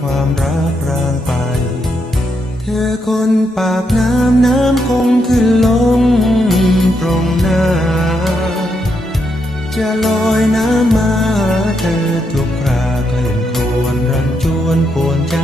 ความรักรางไป เธอคนปากน้ำน้ำคงขึ้นลงตรงหน้า จะลอยน้ำมาเธอทุกคราเคลื่อนครวนรันจวนปวนใจ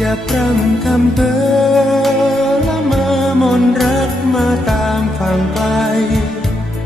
จะพร่ำคำเพ้อละมอมนรักมาตามฟังไป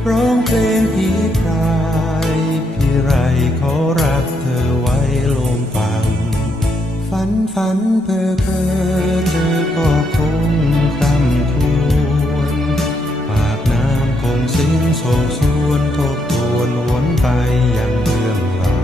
ร้องเพลงผีพรายพี่ไรขอรักเธอไว้ลมฟัง ฝันเพ้อเพ้อเธอก็คงตำควร ปากน้ำคงสิ้นโศกสวนทบทวนวนไปอย่างเรื่องเรา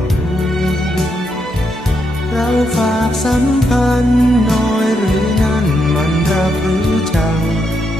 เราฝากสัมพันธ์น้อยหรือนั่นมันรักหรือชัง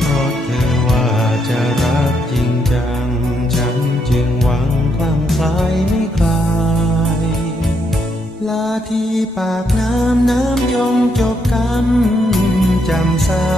เพราะเธอว่าจะรักจริงจัง ฉันจึงหวังคลั่งคล้ายไม่คลายลาที่ปากน้ำน้ำ จำซ้ำสา